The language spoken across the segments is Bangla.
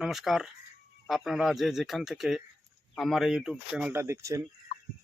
নমস্কার। আপনারা যে যেখান থেকে আমার এই ইউটিউব চ্যানেলটা দেখছেন,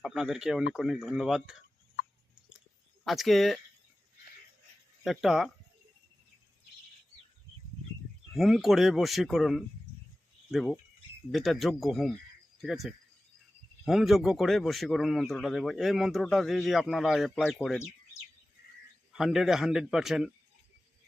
আপনাদেরকে অনেক অনেক ধন্যবাদ। আজকে একটা হোম করে বশীকরণ দেব। যেটা যোগ্য হোম, ঠিক আছে? হোম যোগ্য করে বশীকরণ মন্ত্রটা দেব। এই মন্ত্রটা যদি আপনারা অ্যাপ্লাই করেন হান্ড্রেডে হান্ড্রেড পার্সেন্ট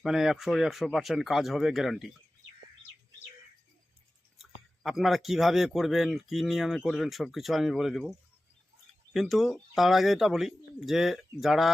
মানে একশো একশো পার্সেন্ট কাজ হবে গ্যারান্টি আপনারা কীভাবে করবেন, কি নিয়মে করবেন সব কিছু আমি বলে দেব। কিন্তু তার আগে এটা বলি যে, যারা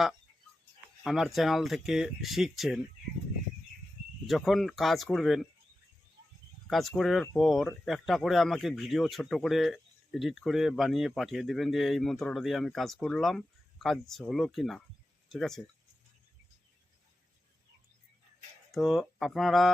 আমার চ্যানেল থেকে শিখছেন, যখন কাজ করবেন, কাজ করার পর একটা করে আমাকে ভিডিও ছোট্ট করে এডিট করে বানিয়ে পাঠিয়ে দেবেন যে, এই মন্ত্রটা দিয়ে আমি কাজ করলাম, কাজ হলো কি না, ঠিক আছে? তো আপনারা,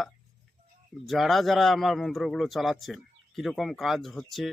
যারা যারা আমার মন্ত্রগুলো চালাচ্ছেন কীরকম কাজ হচ্ছে,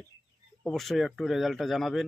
অবশ্যই একটু রেজাল্টটা জানাবেন।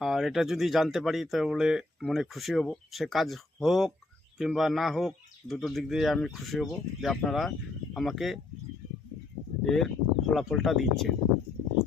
আর এটা যদি জানতে পারি, তাহলে মনে খুশি হব। সে কাজ হোক কিংবা না হোক দুটো দিক দিয়ে আমি খুশি হব যে আপনারা আমাকে এর ফলাফলটা দিচ্ছে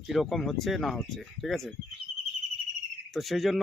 কীরকম হচ্ছে, না হচ্ছে, ঠিক আছে? তো সেই জন্য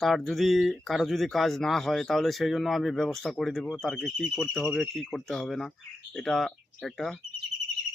তার যদি, কারও যদি কাজ না হয়, তাহলে সেই জন্য আমি ব্যবস্থা করে দেবো। তারকে কি করতে হবে, কি করতে হবে না, এটা একটা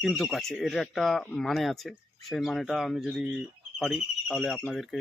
কিন্তু কাছে এর একটা মানে আছে। সেই মানেটা আমি যদি পারি, তাহলে আপনাদেরকে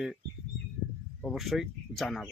অবশ্যই জানাব।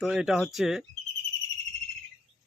তো এটা হচ্ছে,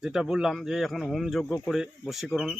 যেটা বললাম যে এখন হোম যজ্ঞ করে বশীকরণ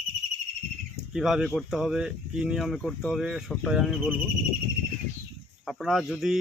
কীভাবে করতে হবে, কি নিয়মে করতে হবে, সবটাই আমি বলব। আপনারা যদি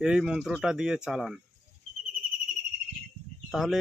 এই মন্ত্রটা দিয়ে চালান, তাহলে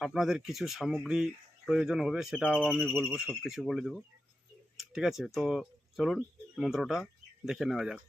আপনাদের কিছু সামগ্রী প্রয়োজন হবে সেটাও আমি বলব সব কিছু বলে দেবো। ঠিক আছে? তো চলুন, মন্ত্রটা দেখে নেওয়া যাক।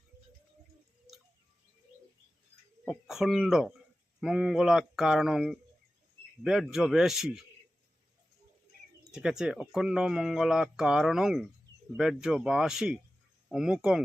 অখণ্ড মঙ্গলা কারণং বের্য বেশি। ঠিক আছে? অখণ্ড মঙ্গলা কারণং বের্য বাসি। অমুকং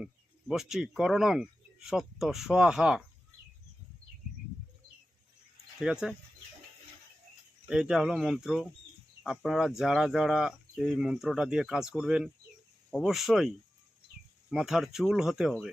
বশীকরণং সত্য সোয়াহা ঠিক আছে? এইটা হলো মন্ত্র। আপনারা যারা যারা এই মন্ত্রটা দিয়ে কাজ করবেন, অবশ্যই মাথার চুল হতে হবে।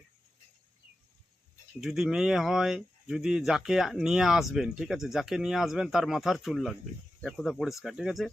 যদি মেয়ে হয়, যদি যাকে নিয়ে আসবেন, ঠিক আছে, যাকে নিয়ে আসবেন তার মাথার চুল লাগবে। একথা পরিষ্কার, ঠিক আছে?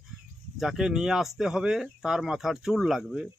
যাকে নিয়ে আসতে হবে তার মাথার চুল লাগবে।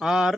আর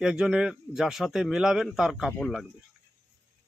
একজনের যার সাথে মেলাবেন তার কাপড় লাগবে।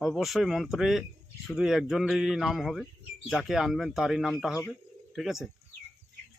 অবশ্যই মন্ত্রে শুধু একজনেরই নাম হবে, যাকে আনবেন তারই নামটা হবে। ঠিক আছে?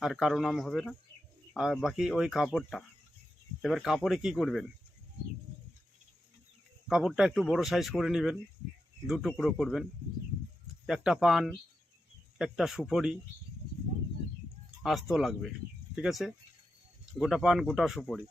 আর কারও নাম হবে না। আর বাকি ওই কাপড়টা। এবার কাপড়ে কি করবেন? কাপড়টা একটু বড় সাইজ করে নেবেন। দু টুকরো করবেন। একটা পান, একটা সুপরি, আস্ত লাগবে। ঠিক আছে? গোটা পান, গোটা সুপরি।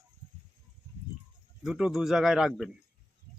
দুটো দু জায়গায় রাখবেন।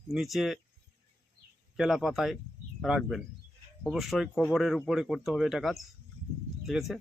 নিচে কেলা পাতায় রাখবেন। অবশ্যই কবরের উপরে করতে হবে এটা কাজ। ঠিক আছে?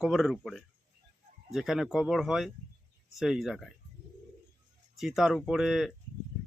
কবরের উপরে। যেখানে কবর হয়, সেই জায়গায়। চিতার উপরে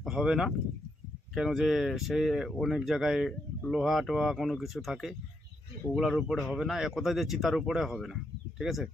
হবে না। কেন যে সে অনেক জায়গায় লোহা টোহা কোনো কিছু থাকে, ওগুলার উপরে হবে না। একথায় যে চিতার উপরে হবে না। ঠিক আছে?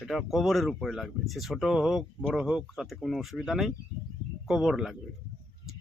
এটা কবরের উপরে লাগবে। সে ছোট হোক, বড় হোক, তাতে কোনো অসুবিধা নেই। কবর লাগবে।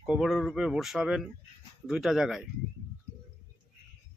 কবরের উপরে বসাবেন দুইটা জায়গায়।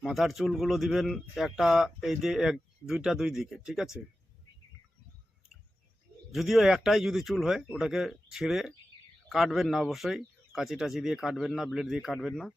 মাথার চুলগুলো দিবেন একটা এই দিয়ে এক, দুইটা দুই দিকে, ঠিক আছে? যদিও একটাই যদি চুল হয়, ওটাকে ছিঁড়ে কাটবেন না অবশ্যই, কাঁচি টাচি দিয়ে কাটবেন না, ব্লেড দিয়ে কাটবেন না,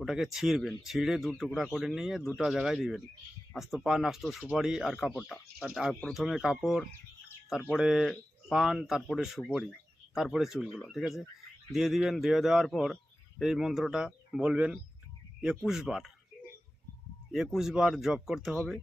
ওটাকে ছিঁড়বেন, ছিঁড়ে দু টুকরা করে নিয়ে দুটো জায়গায় দিবেন। আস্ত পান, আস্ত সুপারি আর কাপড়টা। আর প্রথমে কাপড়, তারপরে পান, তারপরে সুপারি, তারপরে চুলগুলো, ঠিক আছে? দিয়ে দিবেন, দিয়ে দেওয়ার পর এই মন্ত্রটা বলবেন, একুশ বার একুশ বার জপ করতে হবে।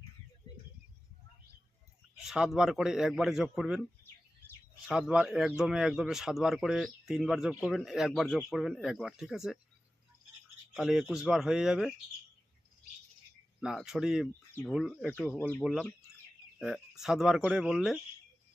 সাতবার করে একবারে জপ করবেন। সাতবার একদমে একদমে সাতবার করে তিনবার জপ করবেন একবার জপ করবেন একবার ঠিক আছে? তাহলে একুশ বার হয়ে যাবে। না, সরি, ভুল একটু বললাম। সাতবার করে বললে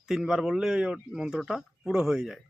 তিনবার বললে ওই মন্ত্রটা পুরো হয়ে যায়।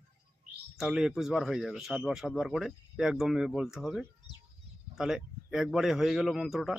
তাহলে একুশ বার হয়ে যাবে। সাতবার সাতবার করে একদমে বলতে হবে। তাহলে একবারে হয়ে গেল মন্ত্রটা।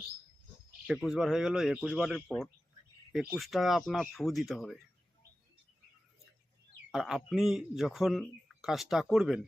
একুশ বার হয়ে গেল, একুশ বারের পর একুশটা আপনার ফু দিতে হবে। আর আপনি যখন কাজটা করবেন,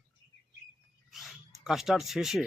কাজটার শেষে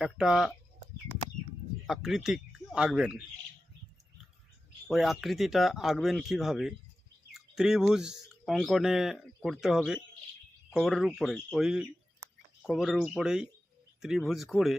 একটা আকৃতিক আঁকবেন। ওই আকৃতিটা আঁকবেন কীভাবে? ত্রিভুজ অঙ্কনে করতে হবে। কবরের উপরেই, ওই কবরের উপরেই ত্রিভুজ করে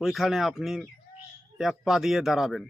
ওইখানে আপনি এক পা দিয়ে দাঁড়াবেন।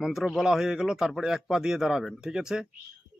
মন্ত্র বলা হয়ে গেল, তারপরে এক পা দিয়ে দাঁড়াবেন, ঠিক আছে?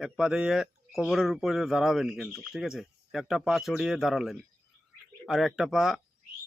এক পা দিয়ে কবরের উপরে দাঁড়াবেন কিন্তু, ঠিক আছে? একটা পা চড়িয়ে দাঁড়ালেন। আর একটা পা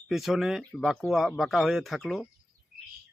পিছনে বাঁকুয়া, বাঁকা হয়ে থাকল,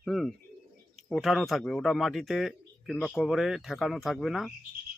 হুম? ওঠানো থাকবে। ওটা মাটিতে কিংবা কবরে ঠেকানো থাকবে না।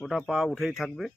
ওটা পা উঠেই থাকবে।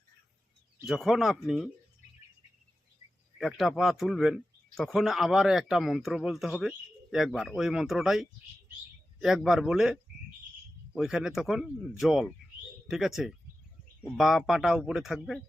যখন আপনি একটা পা তুলবেন তখন আবার একটা মন্ত্র বলতে হবে, একবার। ওই মন্ত্রটাই একবার বলে ওইখানে তখন জল, ঠিক আছে? বা পাটা উপরে থাকবে,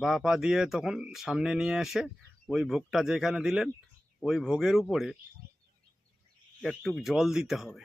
বা পা দিয়ে তখন সামনে নিয়ে এসে ওই ভোগটা যেখানে দিলেন, ওই ভোগের উপরে একটু জল দিতে হবে।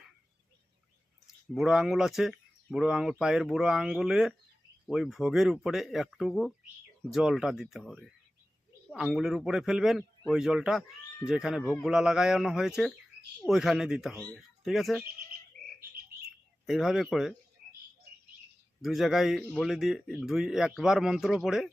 বুড়ো আঙুল আছে, বুড়ো আঙুল, পায়ের বুড়ো আঙুলে ওই ভোগের উপরে একটুকু জলটা দিতে হবে। আঙুলের উপরে ফেলবেন, ওই জলটা যেখানে ভোগগুলা লাগানো হয়েছে, ওইখানে দিতে হবে, ঠিক আছে? এইভাবে করে দুই জায়গায় বলে দিয়ে, দুই, একবার মন্ত্র পড়ে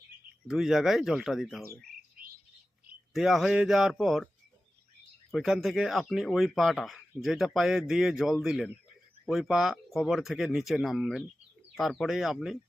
দুই জায়গায় জলটা দিতে হবে। দেয়া হয়ে যাওয়ার পর ওইখান থেকে আপনি ওই পাটা, যেটা পায়ে দিয়ে জল দিলেন, ওই পা কবর থেকে নিচে নামবেন। তারপরেই আপনি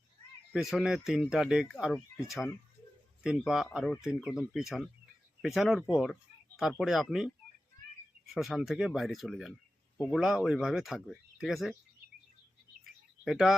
পেছনে তিনটা ডেক আরও পিছান। তিন পা আরও তিন কদম পিছান। পেছানোর পর তারপরে আপনি শ্মশান থেকে বাইরে চলে যান। ওগুলা ওইভাবে থাকবে, ঠিক আছে? এটা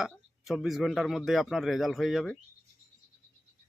চব্বিশ ঘণ্টার মধ্যে আপনার রেজাল্ট হয়ে যাবে।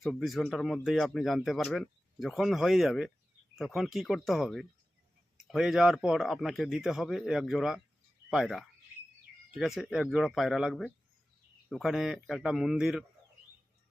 চব্বিশ ঘণ্টার মধ্যেই আপনি জানতে পারবেন, যখন হয়ে যাবে, তখন কি করতে হবে? হয়ে যাওয়ার পর আপনাকে দিতে হবে এক জোড়া পায়রা, ঠিক আছে? এক জোড়া পায়রা লাগবে। ওখানে একটা মন্দির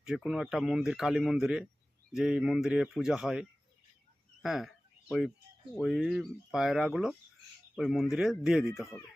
যে কোনো একটা মন্দির, কালী মন্দিরে যেই মন্দিরে পূজা হয় হ্যাঁ ওই ওই পায়রাগুলো ওই মন্দিরে দিয়ে দিতে হবে।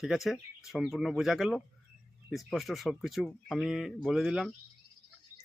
ঠিক আছে? সম্পূর্ণ বোঝা গেল? স্পষ্ট সব কিছু আমি বলে দিলাম।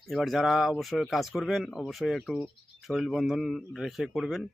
এবার যারা অবশ্যই কাজ করবেন, অবশ্যই একটু শরীর বন্ধন রেখে করবেন।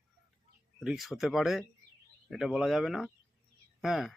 রিস্ক হতে পারে, এটা বলা যাবে না। হ্যাঁ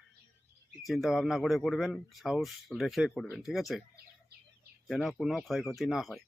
চিন্তা ভাবনা করে করবেন, সাহস রেখে করবেন, ঠিক আছে? যেন কোনো ক্ষয়ক্ষতি না হয়।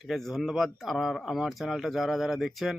ঠিক আছে, ধন্যবাদ। আর আমার চ্যানেলটা যারা যারা দেখছেন,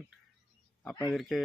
আপনাদেরকে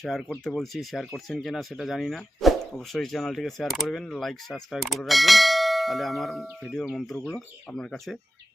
শেয়ার করতে বলছি শেয়ার করছেন কি না সেটা জানি না। অবশ্যই চ্যানেলটিকে শেয়ার করবেন লাইক সাবস্ক্রাইব করে রাখবেন, তাহলে আমার ভিডিও মন্ত্রগুলো আপনার কাছে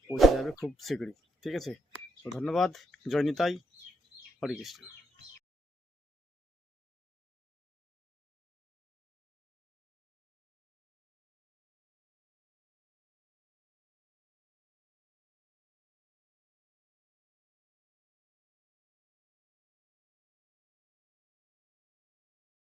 পৌঁছে যাবে খুব শীঘ্রই। ঠিক আছে? ধন্যবাদ জয়নিতাই হরে কৃষ্ণ।